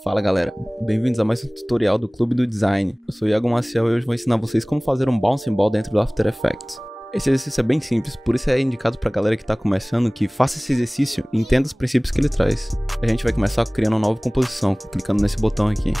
Fala galera, bem-vindos a mais um tutorial do Clube do Design. Eu sou Iago Maciel e hoje vou ensinar vocês como fazer um bouncing ball dentro do After Effects. Esse exercício é bem simples, por isso é indicado pra galera que tá começando que faça esse exercício e entenda os princípios que ele traz. A gente vai começar criando uma nova composição, clicando nesse botão aqui.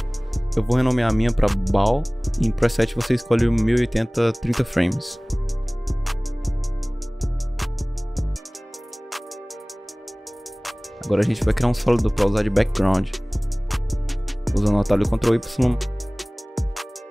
Eu vou renomear a minha para ball e em preset você escolhe o 1080 30 frames. Agora a gente vai criar um sólido para usar de background. Usando o atalho Ctrl Y.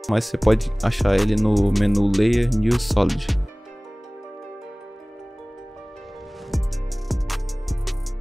Mas você pode achar ele no menu Layer New Solid.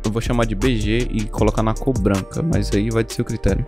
Eu vou chamar de BG e colocar na cor branca, mas aí vai do seu critério.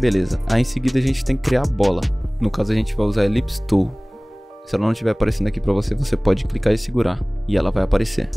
Beleza, aí em seguida a gente tem que criar a bola. No caso a gente vai usar a Ellipse Tool. Se ela não estiver aparecendo aqui para você, você pode clicar e segurar. E ela vai aparecer.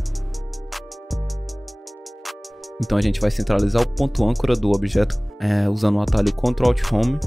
Então a gente vai centralizar o ponto âncora do objeto é, usando o atalho Ctrl Alt Home.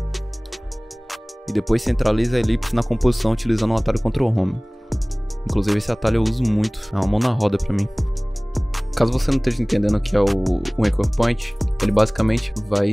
E depois centraliza a elipse na composição utilizando o atalho Ctrl Home. Inclusive esse atalho eu uso muito, é uma mão na roda para mim. Caso você não esteja entendendo o que é o, o Anchor Point, ele basicamente vai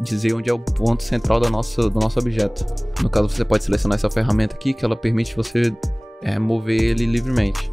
dizer onde é o ponto central do nosso, do nosso objeto. No caso você pode selecionar essa ferramenta aqui que ela permite você é, mover ele livremente.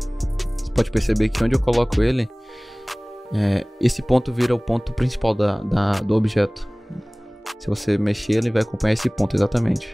Você pode perceber que onde eu coloco ele, é, esse ponto vira o ponto principal da, da, do objeto. Se você mexer, ele vai acompanhar esse ponto exatamente.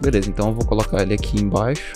Beleza, então eu vou colocar ele aqui embaixo.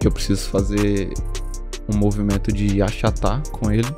Que eu preciso fazer um movimento de achatar com ele.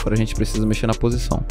Agora a gente precisa mexer na posição.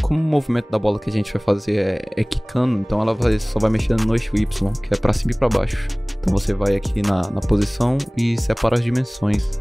Como o movimento da bola que a gente vai fazer é, é quicando, então ela vai, só vai mexendo no eixo Y, que é para cima e para baixo. Então você vai aqui na, na posição e separa as dimensões.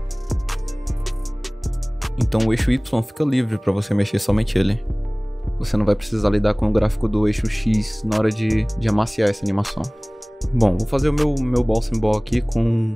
Então o eixo Y fica livre para você mexer somente ele. Você não vai precisar lidar com o gráfico do eixo X na hora de, de amaciar essa animação. Bom, vou fazer o meu, meu ball symbol aqui com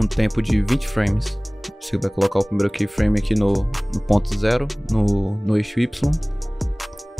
um tempo de 20 frames. Você vai colocar o primeiro keyframe aqui no, no ponto 0, no, no eixo Y,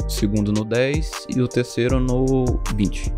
o segundo no 10 e o terceiro no 20.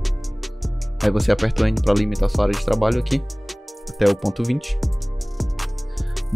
Aí você aperta o N para limitar sua área de trabalho aqui, até o ponto 20.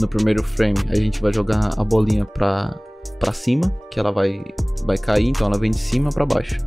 No primeiro frame, a gente vai jogar a bolinha para para cima, que ela vai vai cair, então ela vem de cima para baixo.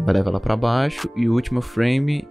Vai levar ela para baixo e o último frame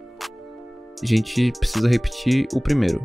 a gente precisa repetir o primeiro.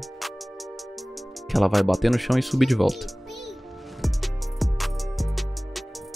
Que ela vai bater no chão e subir de volta.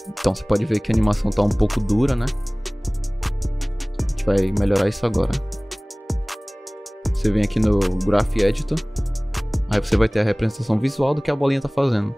Então você pode ver que a animação tá um pouco dura, né? gente vai melhorar isso agora. Você vem aqui no Graph Editor, aí você vai ter a representação visual do que a bolinha está fazendo.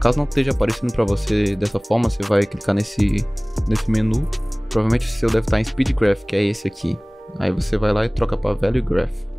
Caso não esteja aparecendo para você dessa forma, você vai clicar nesse, nesse menu. Provavelmente o seu deve estar em Speed Graph, que é esse aqui. Aí você vai lá e troca para Value Graph.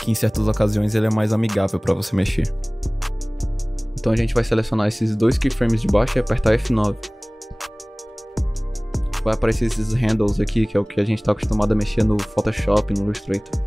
Que em certas ocasiões ele é mais amigável para você mexer. Então a gente vai selecionar esses dois keyframes de baixo e apertar F9. Vai aparecer esses handles aqui, que é o que a gente está acostumado a mexer no Photoshop, no Illustrator.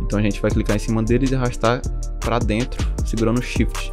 Então a gente vai clicar em cima deles e arrastar para dentro, segurando o Shift.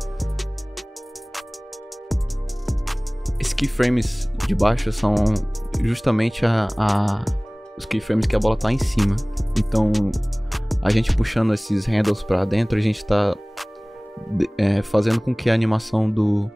Esses keyframes de baixo são justamente a, a, os keyframes que a bola está em cima. Então a gente puxando esses handles para dentro, a gente está é, fazendo com que a animação do,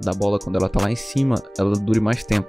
da bola, quando ela tá lá em cima, ela dure mais tempo.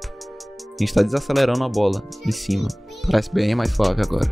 A gente está desacelerando a bola em cima. Parece bem mais suave agora.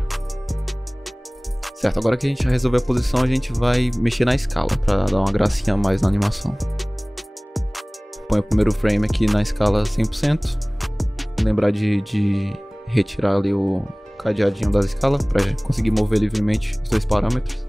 Certo, agora que a gente já resolveu a posição, a gente vai mexer na escala para dar uma gracinha a mais na animação. Põe o primeiro frame aqui na escala 100%. Lembrar de, de retirar ali o cadeadinho da escala para conseguir mover livremente os dois parâmetros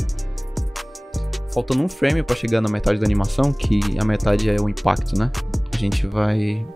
faltando um frame para chegar na metade da animação, que a metade é o impacto, né? A gente vai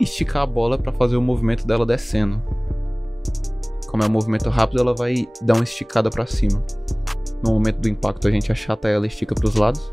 esticar a bola para fazer o movimento dela descendo. Como é um movimento rápido, ela vai dar uma esticada para cima. No momento do impacto, a gente achata ela e estica para os lados.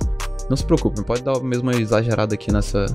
Não se preocupe, pode dar mesmo uma exagerada aqui nessa,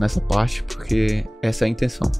nessa parte, porque essa é a intenção.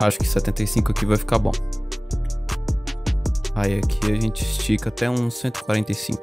Acho que 75 aqui vai ficar bom. Aí aqui a gente estica até uns 145.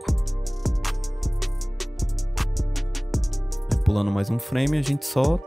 Aí pulando mais um frame, a gente só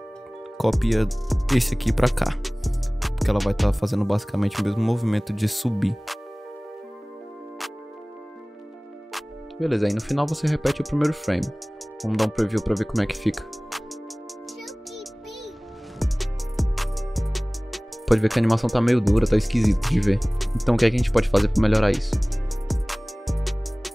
copia esse aqui pra cá. que ela vai estar tá fazendo basicamente o mesmo movimento de subir. Beleza, aí no final você repete o primeiro frame. Vamos dar um preview pra ver como é que fica. Pode ver que a animação tá meio dura, tá esquisito de ver. Então o que, é que a gente pode fazer para melhorar isso?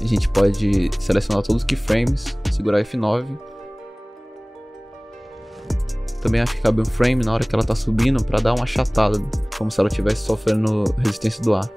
A gente pode selecionar todos os keyframes, segurar F9. Também acho que cabe um frame na hora que ela tá subindo para dar uma achatada, como se ela estivesse sofrendo resistência do ar.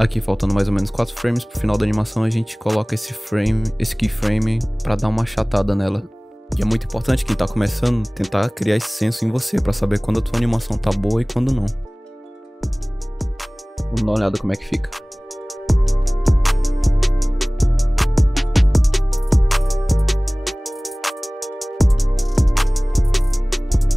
Aqui faltando mais ou menos 4 frames pro final da animação, a gente coloca esse frame, esse keyframe para dar uma achatada nela. E é muito importante quem tá começando tentar criar esse senso em você para saber quando a tua animação tá boa e quando não. Vamos dar uma olhada como é que fica.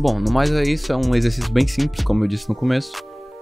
Bom, no mais é isso, é um exercício bem simples, como eu disse no começo.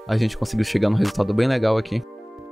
A gente conseguiu chegar num resultado bem legal aqui.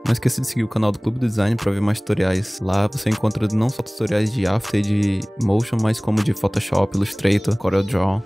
Não esqueça de seguir o canal do Clube do Design para ver mais tutoriais. Lá você encontra não só tutoriais de After e de Motion, mas como de Photoshop, Illustrator, CorelDRAW.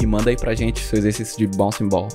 E manda aí pra gente seu exercício de Bouncing Ball.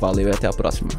Valeu e até a próxima.